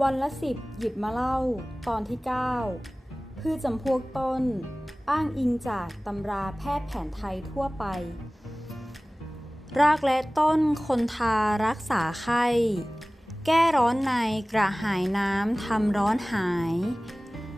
วันละสิบหยิบมาเล่า ตอนที่ 9 พืชจำพวกต้น อ้างอิงจากตำราแพทย์แผนไทยทั่วไป รากและต้นคนทารักษาไข้ แก้ร้อนในกระหายน้ำทำร้อนหาย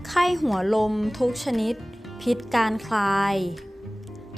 ไข้หัวลมทุกชนิด พิษการคลาย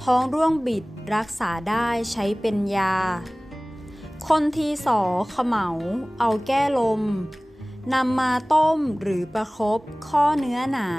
ท้องร่วงบิดรักษาได้ใช้เป็นยา คนทีสอเขมเหลาเอาแก้ลม นำมาต้มหรือประครบข้อเนื้อหนา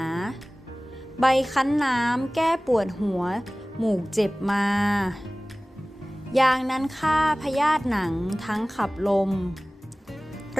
ใบคั้นน้ำแก้ปวดหัว หมูกเจ็บมา ยางนั้นฆ่าพยาธิหนังทั้งขับลม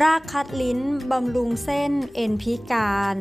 รากคัดลิ้นบำรุงเส้นเอ็นพิการ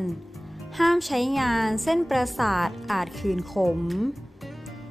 ห้ามใช้งานเส้นประสาทอาจขืนขม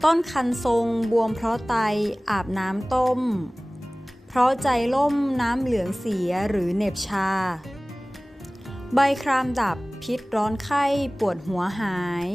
ต้นคันทรงบวมเพราะไตอาบน้ำต้ม เพราะใจล่มน้ำเหลืองเสียหรือเหน็บชา ใบครามดับพิษร้อนไข้ปวดหัวหาย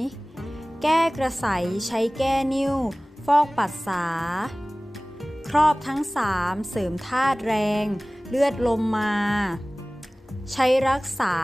แก้กระใสใช้แก้นิ้ว ฟอกปัสสา ครอบทั้งสามเสริมธาตุแรง เลือดลมมา ใช้รักษา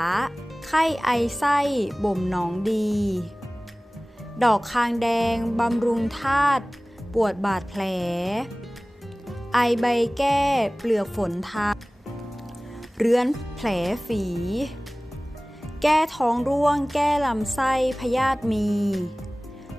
ไข้ไอไส้บ่มหนองดี ดอกคางแดงบำรุงธาตุปวดบาดแผล ไอใบแก้เปลือกฝนทาเรื้อนแผลฝี แก้ท้องร่วง แก้ลำไส้พยาธิมี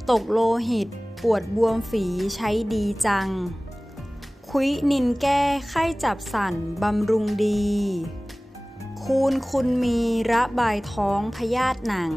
ตกโลหิต ปวดบวมฝีใช้ดีจัง คุยนินแก้ไข้จับสั่นบำรุงดี คูณคุณมีระบายท้องพยาธิหนัง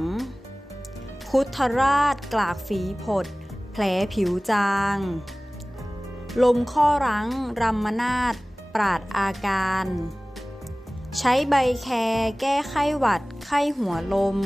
พุทธราชกลากฝีผด แผลผิวจาง ลมข้อรั้งรัมมนาตปราดอาการ ใช้ใบแครแก้ไข้หวัด ไข้หัวลม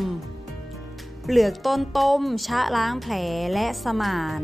เปลือกต้นต้ม ชะล้างแผลและสมาน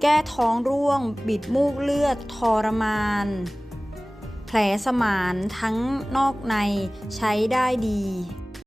แก้ท้องร่วง บิดมูกเลือด ทรมาน แผลสมานทั้งนอกในใช้ได้ดี